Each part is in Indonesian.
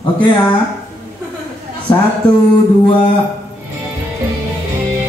Oke ya. Satu, dua.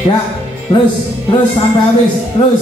Ya, terus, terus sampai habis. Terus,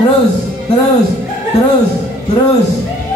terus, terus, terus, terus,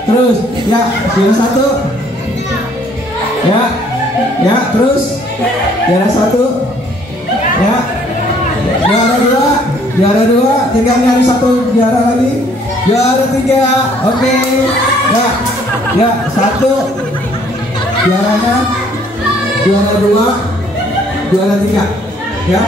terus. Ya, juara satu. Ya, ya, terus. Juara satu. Ya, juara dua. Juara dua. Tinggal nyari satu juara lagi. Juara tiga. Oke. Ya, ya, satu. Juaranya juara dua, juara tiga, ya.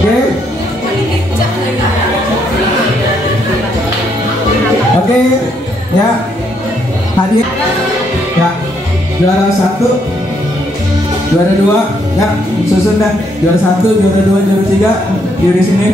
Oke. Oke, ya. Hadiah. Ya. Juara satu, juara dua, ya. Susun dah. Juara satu, juara dua, juara tiga. Di sini.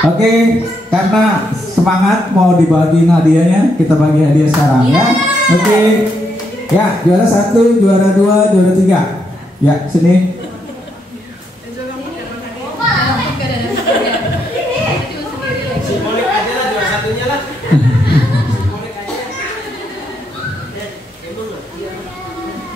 Oke, karena semangat mau dibagi hadiahnya, kita bagi hadiah sekarang ya. Oke, ya juara satu, juara dua, juara tiga. Ya sini.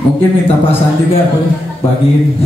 Mungkin minta pasangan juga boleh bagiin.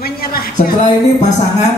Menyerahkan. Setelah ini pasangan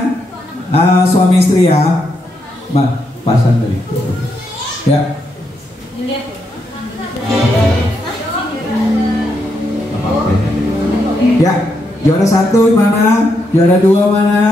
uh, suami istri ya, Ma, pasangan dari Ya. Ya, juara satu mana? Juara dua mana?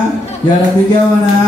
Juara tiga mana?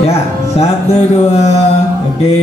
Ya, satu dua, oke.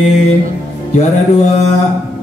Juara dua,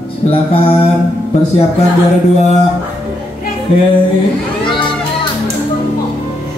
silakan persiapkan juara dua. Oke.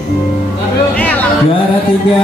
Juara tiga,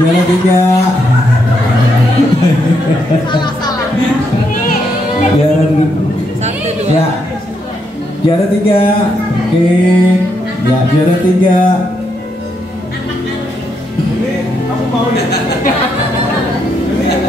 juara tiga. Juara dua. Ya, juara tiga. Oke, ya juara tiga. Kamu mau? Ini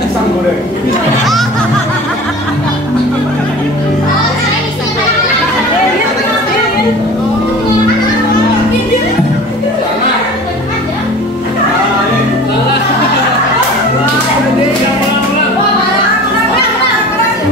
pisang goreng.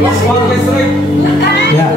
Listrik. Ya.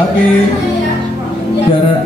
Oke. Juara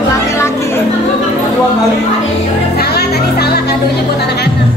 Laki-laki. Salah tadi salah kadonya buat anak-anak.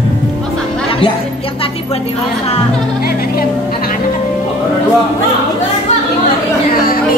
Oh salah. Yang, Ya. yang tadi buat dewasa. Eh tadi kan anak-anak kan. Ada dua.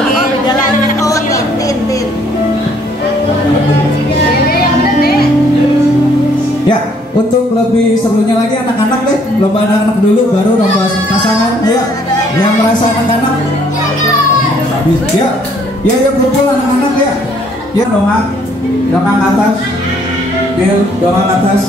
Oh, jalan. Oh, untuk lebih serunya lagi anak-anak deh, lomba anak-anak dulu, baru lomba pasangan. Ayo, yang merasa anak-anak. Ya, ya, ya kumpul anak-anak ya. Ya, doang, doang atas. Bill, doang atas.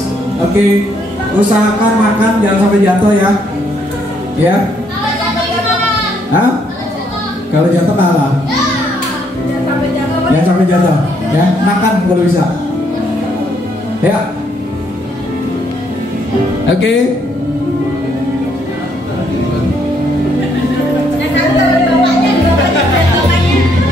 Oke, usahakan makan jangan sampai jatuh ya. Ya. Hah? Kalau jatuh kalah. Jangan sampai jatuh. Ya, makan kalau bisa. Ya. Oke.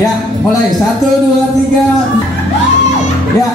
Ya, mulai satu dua tiga. Ya.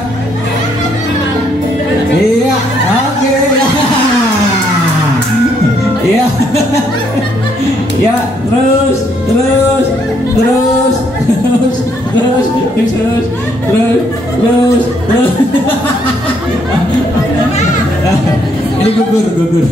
Iya, oke. Iya. Ya, terus, terus, terus, terus, terus, terus, terus, terus, terus, terus. Ini gugur, gugur.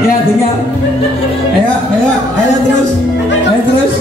ya, tinggal. Ayo, ayo, ayo terus, ayo terus,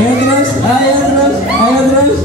ayo terus, ayo terus, ayo terus.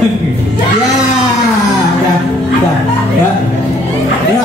ya, ya, ya, ya, ya.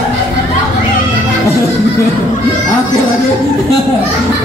Oke lagi.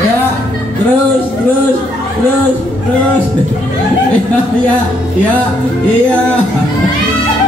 ya, terus, terus, terus, terus. ya, ya, iya.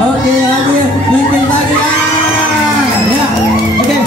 Oke lagi, mungkin lagi. Ah, Ya, oke.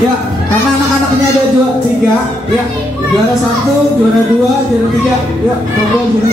Ya, karena anak-anaknya ada dua, tiga, ya. Juara satu, juara dua, juara tiga. Ya, tunggu sini.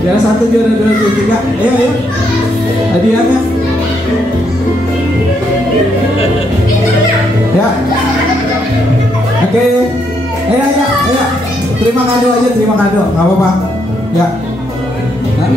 Juara satu, juara dua, juara tiga. Ayo, ayo. Hadiahnya. Ya. Oke. Ayo, ayo, ayo. Terima kado aja, terima kado. Nggak apa-apa. Ya. Hah?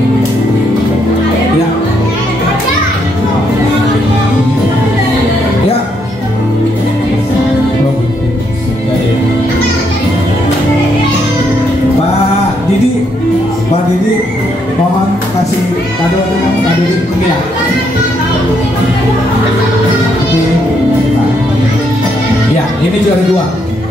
Ya.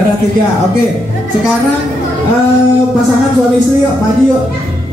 Juara tiga, oke. Sekarang eh, pasangan suami istri yuk, maju yuk,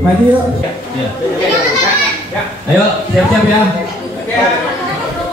maju yuk. Ayo, siap-siap ya.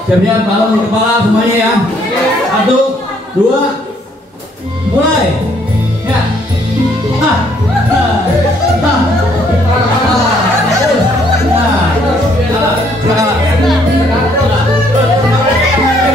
Siap-siap, balon di kepala semuanya ya. Satu, dua, mulai. Ya. Ah. Ah.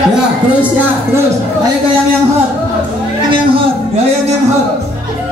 Ya, terus ya, terus. Ayo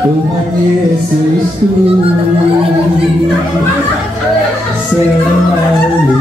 Tuhan. Yesusku selalu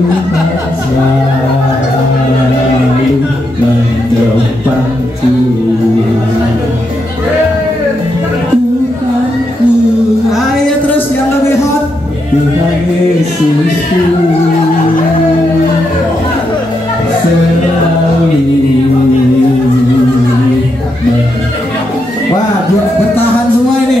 Wah, ber- bertahan semua ini.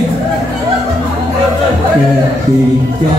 Ketika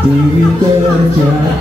diri terjatuh,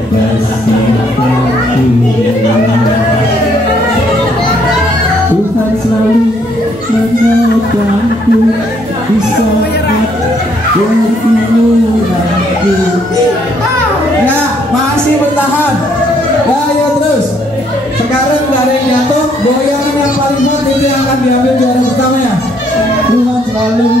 selalu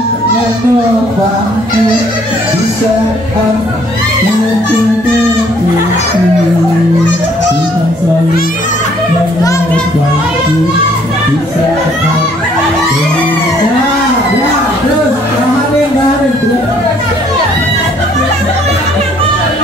menolongku di saat kegumulanku. Tuhan selalu menolongku di saat terus tahanin, tahanin, terus.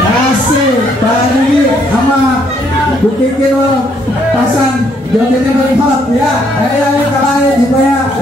Asik, Pak Didi sama Bu Kiki lo pasang jogetnya paling hot ya. Ayo ayo supaya Tuhan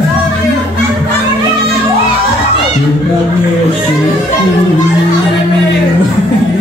Yesus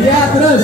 Ya terus.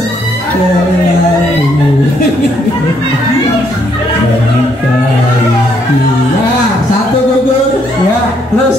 Nah, satu gugur ya terus.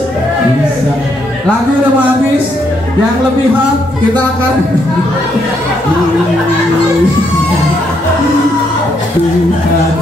Bisa lagu udah mau habis. Yang lebih hot kita akan. Tuhan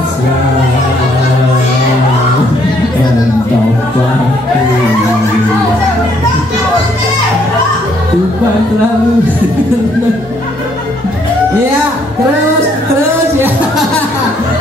selalu Ya, terus, terus ya.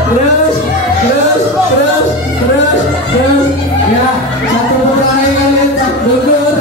Terus, terus, terus, terus, terus. Ya, satu kalian gugur,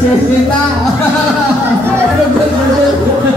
Sisita. Gugur, gugur.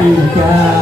Jika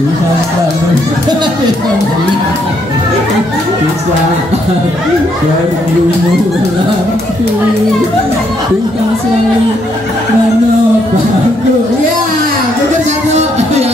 bisa selalu bisa lagi bisa selalu menopangku ya mungkin satu ya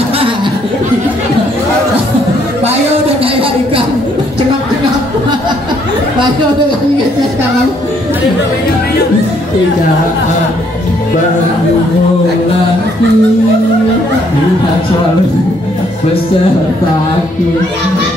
Payo udah kayak ikan cepat cepat, Payo udah kayak ikan cenap tidak bergumul lagi kita selalu besertaku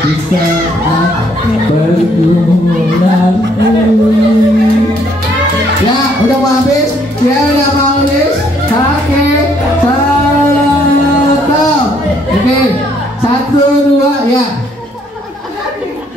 Di saat pergumulan Ya, udah mau habis? Ya, udah mau habis? Oke, satu. Oke, satu, dua, ya.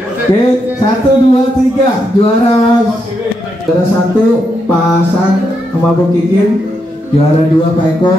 Oke, satu, dua, tiga. Juara Juara satu, pasang sama Bu Kikin. Juara dua, Pak Eko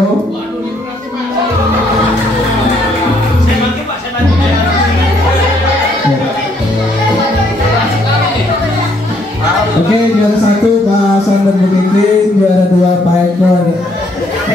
Oke, juara satu Pak Sander Bukiti, juara dua Pak Eko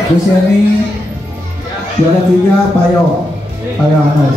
Gus Yani, juara tiga Pak Yo, Pak Yo Anas.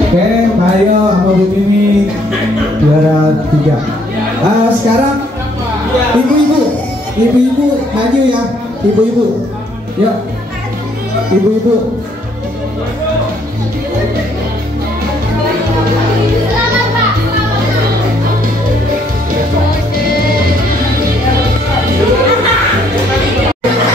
Oke, Pak Yo sama Bu Mimi juara tiga. Ah, sekarang ibu-ibu, ibu-ibu maju ya, ibu-ibu, yuk, ibu-ibu.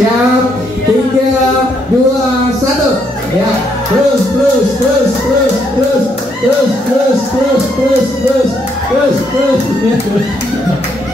Siap, tiga, dua, satu. Ya, terus, terus, terus, terus, terus, terus, terus, terus, terus,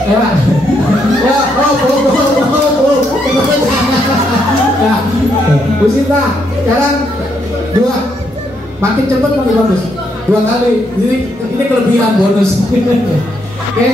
Ya, ya, oh, Ya, Bu Sinta, sekarang dua, makin cepat makin bagus. Dua kali, jadi ini kelebihan bonus. Oke,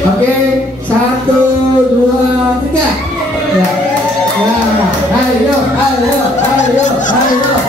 Oke, satu, dua, tiga. Ya, ya, ayo, ayo, ayo, ayo,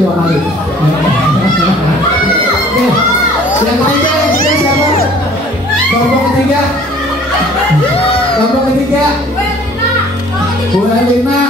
Dua kali, kali. Oke, yang ketiga, yang ketiga siapa? Kelompok ketiga. Kelompok ketiga. Bu Elina.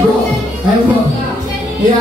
Bu, ayo Bu. Iya.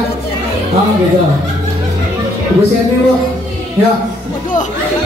Oh gitu. Ibu Sandy bu. Ya.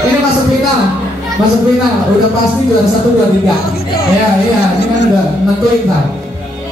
Ini masuk final. Masuk final. Udah pasti juara satu dua tiga. Iya iya. Ini kan udah nentuin kan.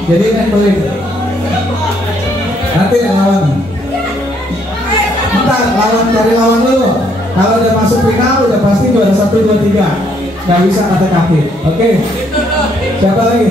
Jadi nentuin. Lawan. Ntar lawan cari lawan dulu. Kalau udah masuk final udah pasti juara satu dua tiga. Gak bisa kata kaki. Oke. Siapa lagi?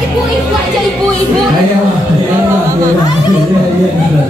Ibu-ibu aja ibu-ibu. Ayo, ayo, ayo, iya, iya, iya.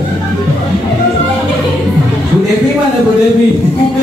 Bu Devi mana Bu Devi?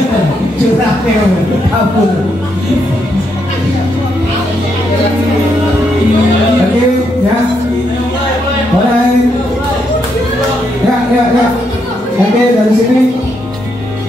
Curahnya kabur. Oke, ya. Ya, ya. Oke, dari sini.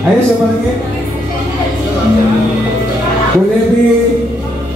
Ayo siapa lagi? Bu Devi.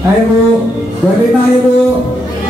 Ayo Bu. Bu Dina, ayo Bu.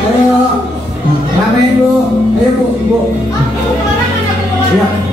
Ayo. Ramein Bu. Ayo Bu, Bu. Ya.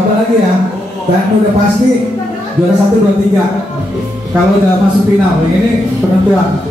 Lomba lagi ya. Dan udah pasti juara satu dua tiga. Kalau udah masuk final, ini penentuan.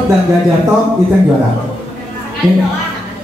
Cepat dan gak jatuh, itu yang juara. Ini,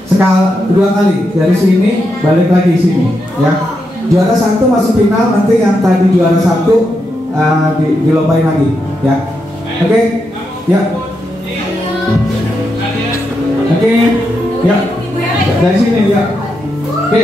sekal dua kali dari sini, balik lagi sini, ya. Juara satu masuk final, nanti yang tadi juara satu uh, di, dilombain lagi, ya. Oke, Ya. Oke. Ya. Dari sini ya. Oke.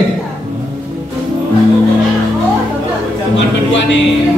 Bukan berdua nih.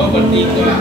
Oh, bertiga.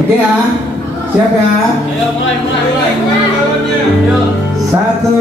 Oke ya. Siap ya. Ayo mulai, mulai, mulai. Yuk. Satu.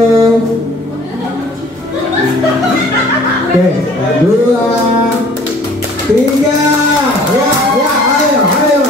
Oke, dua, tiga. Ya, ya, ayo, ayo,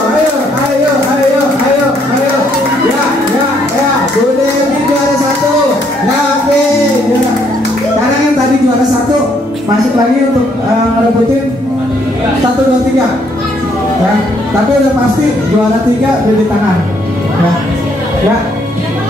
tapi udah pasti juara tiga di tangan. Ya, ya.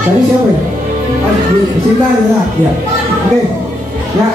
Tadi siapa ya? Ah, Sinta ya. Ya. Oke. Ya.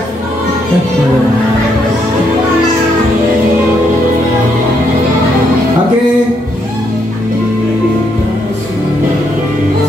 Oke.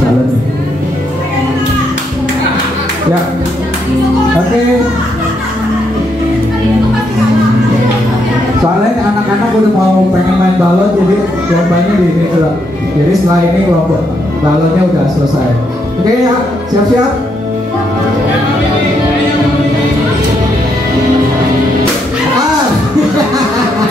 Salah nih. Ya. Oke. Soalnya anak-anak udah mau pengen main balon jadi lombanya di ini dulu. Jadi setelah ini kelompok balonnya udah selesai. Oke ya, siap-siap. Ah.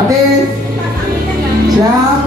Oke. Siap.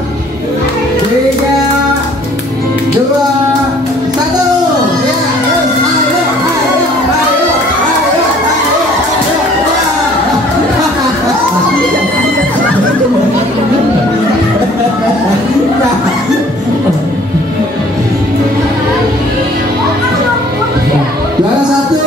Juara satu.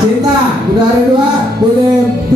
Sinta, juara dua, boleh B,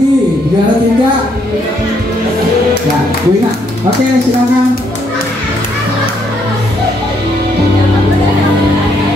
juara tiga. Ya, Bu Ina. Oke, silakan.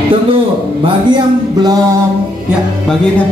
Tunggu, bagi yang belum, ya, bagi ini,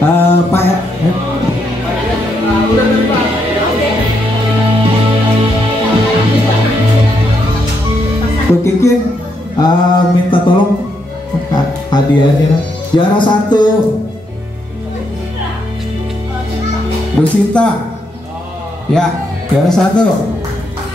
eh, Pak ya. Ha- hadiahnya. nah. Juara satu, Bu Sinta. Ya, juara satu.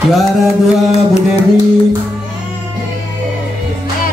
Juara dua Bu Dewi.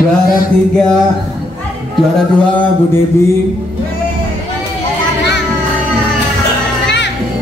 Juara tiga. Juara dua Bu Dewi.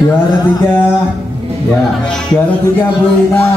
Juara tiga. Ya, juara tiga Bu Ina.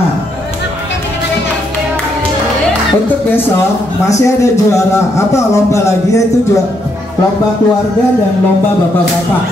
Untuk besok masih ada juara apa lomba lagi yaitu juara lomba keluarga dan lomba bapak-bapak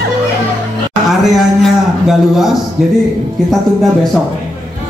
areanya nggak luas, jadi kita tunda besok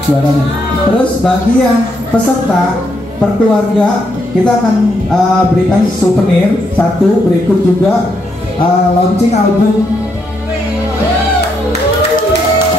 juaranya. Terus bagi yang peserta per keluarga, kita akan uh, berikan souvenir satu, berikut juga uh, launching album.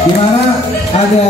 Di mana ada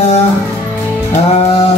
uh,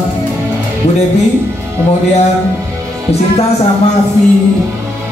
Bu Devi, kemudian Pesinta sama Vi,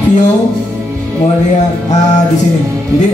Vio, kemudian uh, di sini. Jadi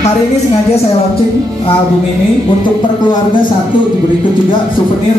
hari ini sengaja saya launching album ini untuk per keluarga satu berikut juga souvenir.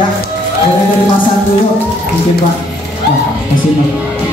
Ya boleh dari pasar dulu mungkin pak nah, kasih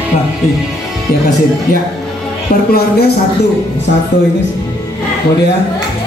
pak ih ya kasih ya per keluarga satu. Satu ini. Kemudian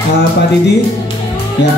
uh, pak Didi. Ya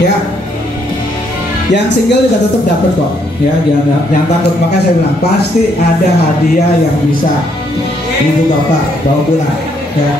ya. Yang single juga tetap dapat kok. Ya jangan jangan takut. Maka saya bilang pasti ada hadiah yang bisa ibu bapak bawa pulang. Ya.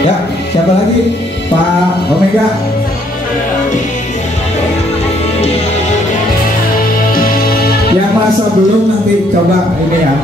Ya siapa lagi? Pak Omega Masa belum nanti coba ini ya.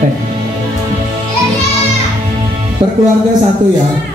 Eh. Per keluarga satu ya.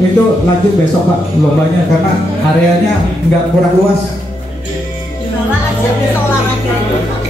itu lanjut besok pak lombanya karena areanya nggak kurang luas.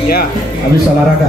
Ya habis olahraga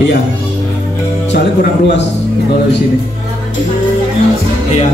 iya. iya. Soalnya kurang luas kalau di sini. Iya.